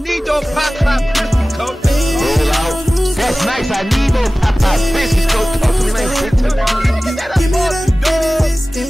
need those pop pop biscuits, coach. Roll out. That's nice. I need those pop pop biscuits, coach. Talk to me like shit tonight. Get that up off dog.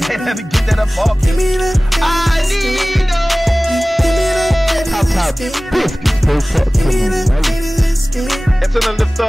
Hey, let me get that up off me. I need those pop pop biscuits, coach. Talk to me, man. It's in the lift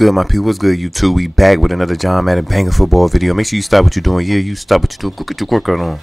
good, my people? What's good, You YouTube? We back with another John Madden banger football video. Make sure you stop what you're doing. Yeah, you stop what you're doing. Go get your workout on.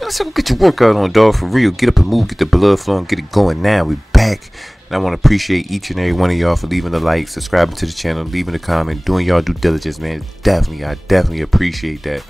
Let's go get your workout on, dog. For real. Get up and move. Get the blood flowing. Get it going now. We back. And I want to appreciate each and every one of y'all for leaving the like, subscribing to the channel, leaving a comment, doing y'all due diligence, man. Definitely, I definitely appreciate that.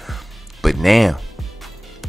But now,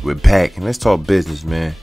we're back. And let's talk business, man.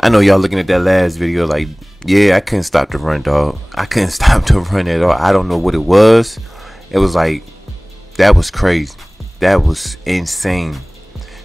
I know y'all looking at that last video like, yeah, I couldn't stop the run, dog. I couldn't stop the run at all. I don't know what it was. It was like, that was crazy. That was insane.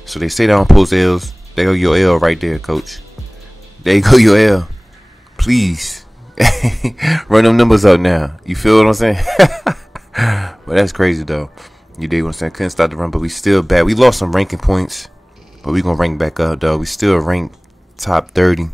So they say down post L's. They go your L right there, coach. They go your L. Please. Run them numbers up now. You feel what I'm saying? but that's crazy though. You did what I'm saying. Couldn't stop the run, but we still bad. We lost some ranking points. But we gonna rank back up, though. We still rank top 30.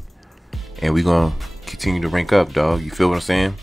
And we gonna continue to rank up, dog. You feel what I'm saying?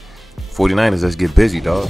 49ers, let's get busy, dog.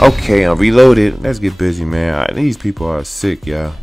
Okay, I'm reloaded. Let's get busy, man. These people are sick, y'all.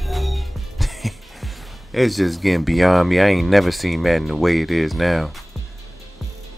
it's just getting beyond me. I ain't never seen Madden the way it is now.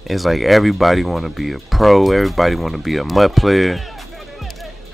It's like everybody want to be a pro. Everybody want to be a mud player.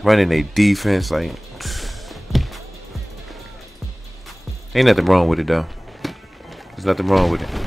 Running a defense. Like, ain't nothing wrong with it, though. There's nothing wrong with it.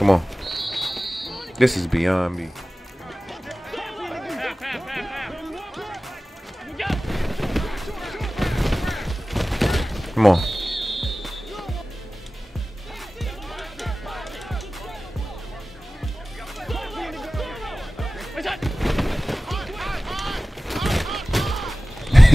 Come on. This is beyond me. Come on.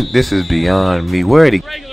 this is beyond me. Where did he?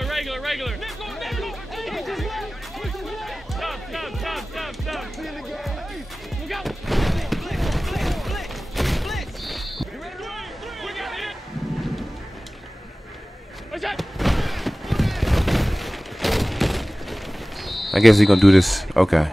I guess he gonna do this. Okay.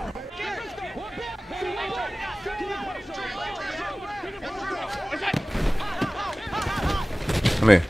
Come here.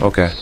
Okay.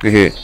Good hit.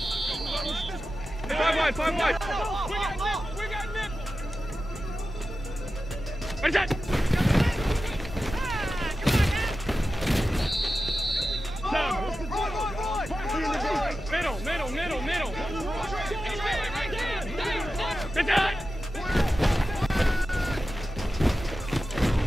Middle, middle, middle, middle.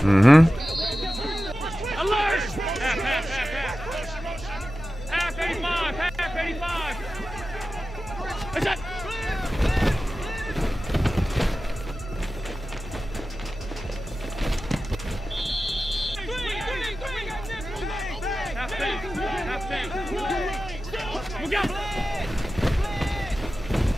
Mm-hmm.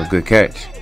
A good catch.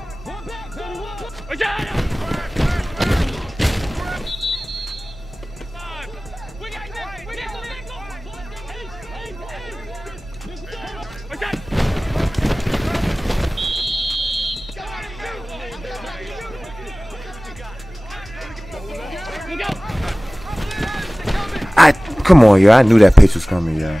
I come on, yeah. I knew that pitch was coming, yeah.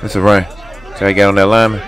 That's a run. Can I get on that lineman?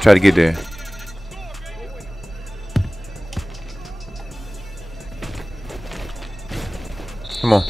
Try to get there. Come on.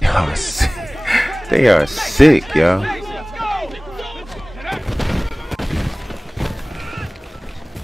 They are sick, y'all.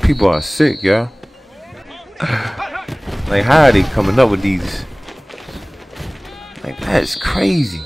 People are sick, y'all. Like, how are they coming up with these? Like, that's crazy.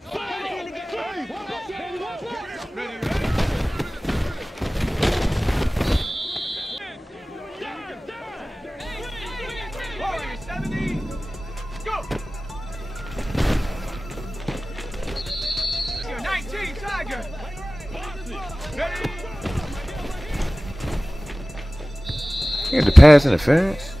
You had the pass interference.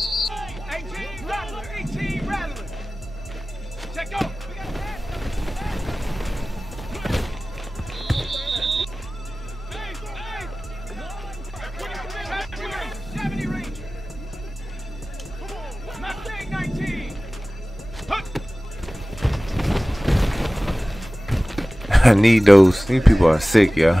I need those. These people are sick, yo.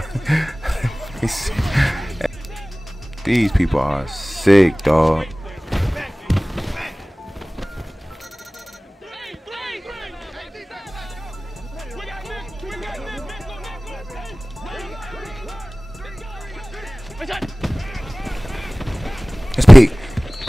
These- people are sick, dog. Let's peek.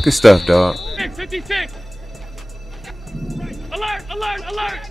Good stuff, dog. 56. Alert, alert, alert.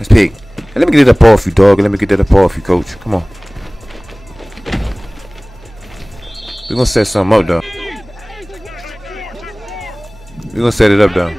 Let's pick. Let me get it up off you, dog. Let me get that up off you, coach. Come on. We're gonna set something up, though. We're gonna set it up, though.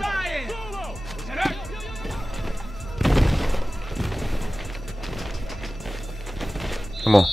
Come on.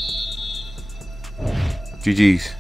GG's.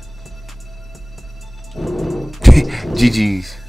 GG's.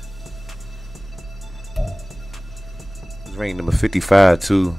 was ranked number 55 too.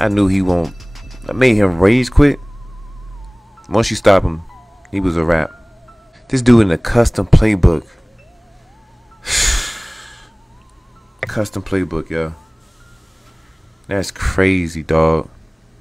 I knew he won't. I made him rage quit. Once you stop him, he was a wrap. This dude in the custom playbook. custom playbook, yo. That's crazy, dog.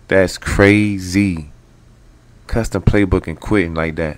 That's crazy. Custom playbook and quitting like that.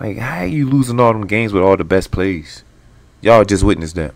Like, how you losing all them games with all the best plays? Y'all just witnessed that.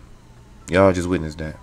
Y'all just witnessed that.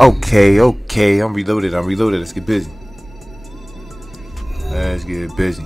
Okay, okay. I'm reloaded. I'm reloaded. Let's get busy. Let's get busy.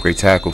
Great tackle.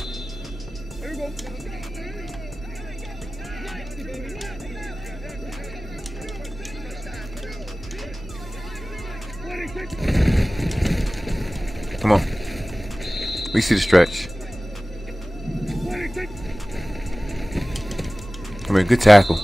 Come on. We see the stretch. Good tackle.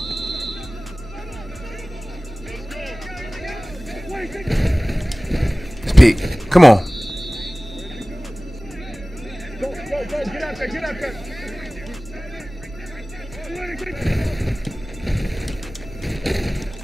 Let's. Come on.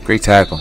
Great tackle.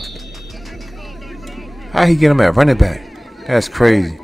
How he get him at running back? That's crazy.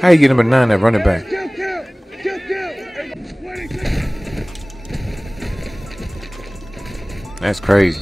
How you get him at nine at running back? That's crazy.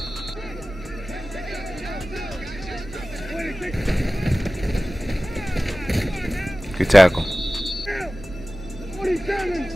Good tackle. 47.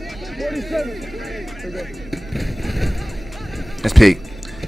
Let's. Hey,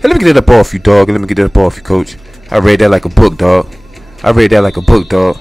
let me get it up off you, dog. Let me get it up off you, coach. I read that like a book, dog. I read that like a book, dog.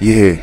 yeah.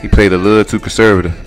He played a little too conservative.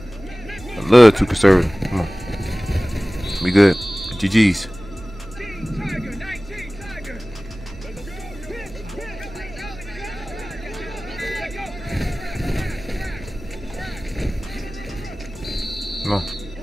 A little too conservative. We good. GG's. Come on. 18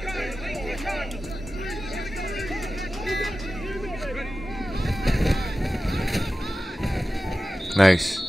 Cardinals, 18 Cardinals. Nice.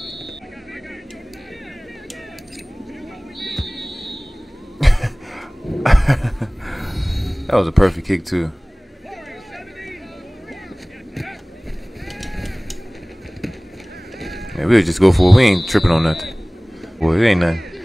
that was a perfect kick too. Yeah, we'll just go for it. We ain't tripping on nothing. Boy, it ain't nothing.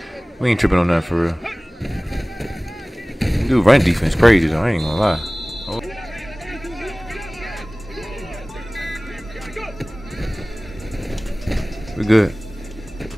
We ain't tripping on that for real. Dude, run defense crazy though. I ain't gonna lie. Oh. We good.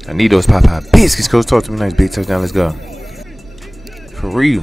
I need those Popeye biscuits. Coach, talk to me nice. Big touchdown. Let's go. For real.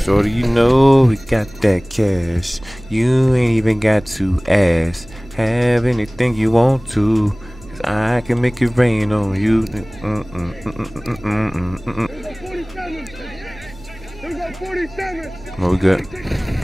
So do you know we got that cash? You ain't even got to ask. Have anything you want to. I can make it rain on you. Mm -mm, mm, mm, mm, mm we good.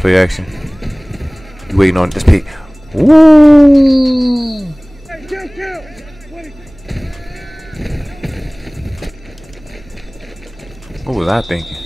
Play action. You waiting on this pick. Woo! What was I thinking?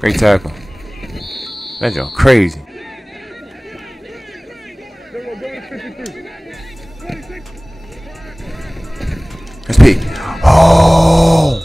Great tackle. That jump crazy. Here we go, go to 53. 26. Let's pick. Oh!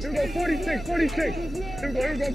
Here we go, 46, 46. Here we go, here we go.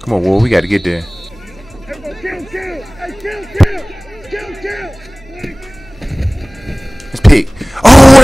Come on, Will. We got to get there. Kill, kill. Hey, kill. Kill,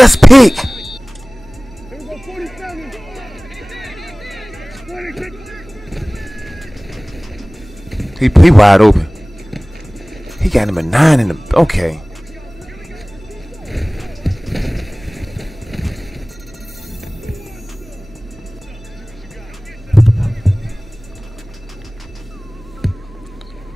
That's pick. Here we go, 47. 26. He, he wide open. He got him a nine in the. Okay.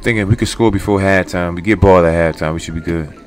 Thinking we could score before halftime. We get ball at halftime. We should be good.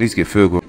needs to get field goal.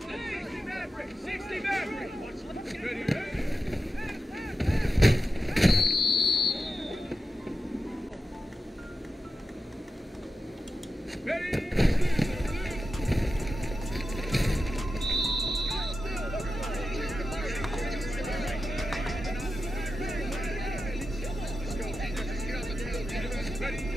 Ready?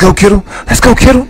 Let's go, Kittle. Let's go, Kittle.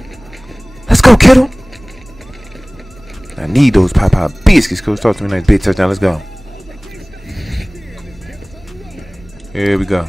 Let's go, Kittle. I need those Popeye biscuits. Coach, talk to me nice. Big touchdown. Let's go. Here we go.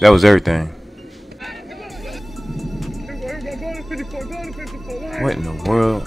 That was everything. What in the world?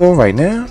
All right now.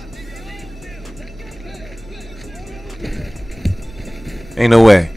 Ain't no way.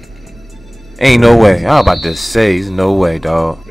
Ain't no way. I was about to say, there's no way, dog.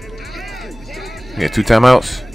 Yeah, two timeouts.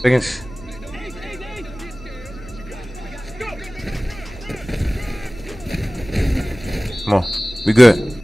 Seconds. Come on. We good.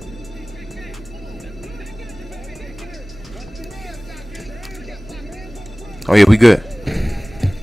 Oh yeah, we good.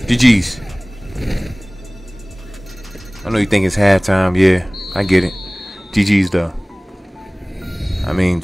GG's. I know you think it's halftime. Yeah, I get it. GG's though. I mean,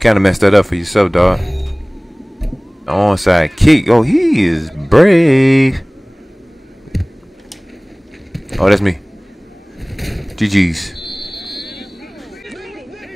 kind of messed that up for yourself, dog. Onside kick. Oh, he is brave. Oh, that's me. GG's.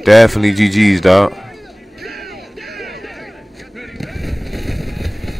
Definitely GG's, dog.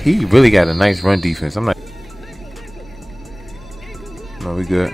He really got a nice run defense. I'm not. No, we good.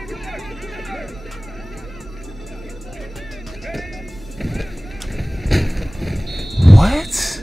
What?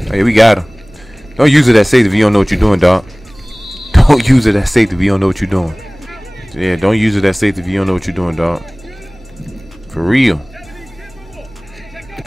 Oh, hey, we got him. Don't use it as safety if you don't know what you're doing, dog. Don't use it as safety if you don't know what you're doing. Yeah, don't use it as safety if you don't know what you're doing, dog. For real.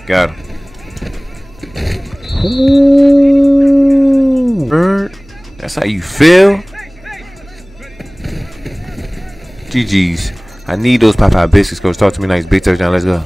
Got him. Ooh. Bird. That's how you feel? GG's. I need those Popeye biscuits, coach. Talk to me nice. Big touchdown. Let's go.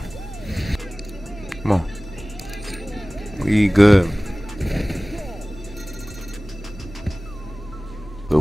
Come on. We good.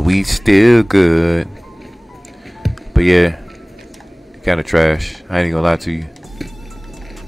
We still good. But yeah. Kind of trash. I ain't gonna lie to you.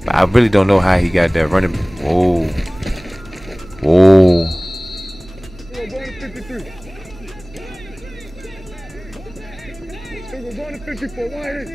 But I really don't know how he got that running. Whoa. Whoa. We're going to 53. So we're going to 54. Wide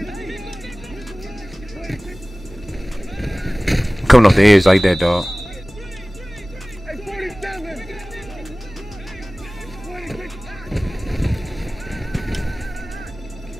Coming off the edge like that, dog.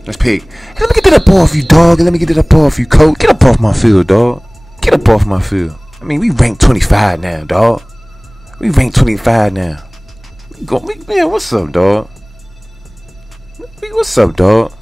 Let's pick. Let me get that up off you, dog. Let me get that up off you, coach. Get up off my field, dog. Get up off my field. I mean, we ranked 25 now, dog. We ranked 25 now. We go, we, man, what's up, dog? We, what's up, dog?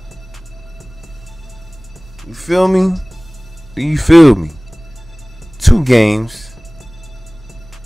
You feel me? Do you feel me? Two games.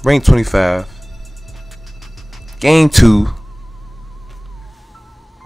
Ranked 25. Game two.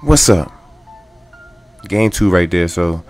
What's up? Game two right there. So,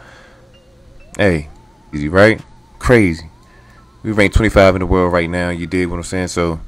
hey, easy, right? Crazy. We rank 25 in the world right now. You did what I'm saying. So,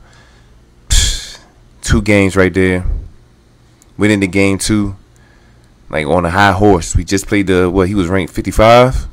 two games right there. Winning the game two, like on a high horse. We just played the what? He was ranked 55.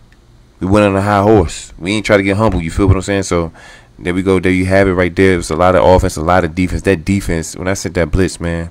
We went on a high horse. We ain't try to get humble. You feel what I'm saying? So, there we go. There you have it right there. It was a lot of offense, a lot of defense. That defense, when I sent that blitz, man,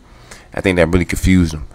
I think that really confused them.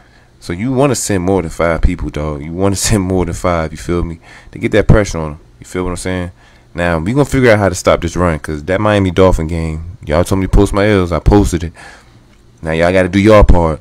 So you want to send more than five people, dog. You want to send more than five. You feel me? To get that pressure on them. You feel what I'm saying? Now we gonna figure out how to stop this run because that Miami Dolphin game, y'all told me to post my L's. I posted it. Now y'all got to do your part.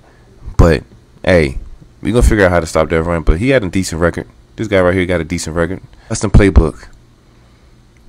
But hey, we gonna figure out how to stop that run. But he had a decent record. This guy right here got a decent record. Custom playbook.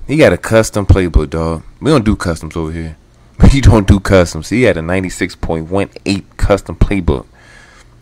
He got a custom playbook, dog. We don't do customs over here. We don't do customs. He had a 96.18 custom playbook.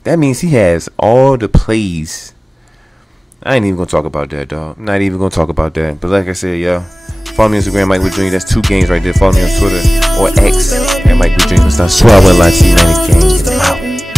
That means he has all the plays. I ain't even gonna talk about that, dog. Not even gonna talk about that. But like I said, y'all, follow me on Instagram, Mike Whit Jr. That's two games right there. Follow me on Twitter or X at Mike Whit Jr. Stop swallowing like United Gang. Get 'em out.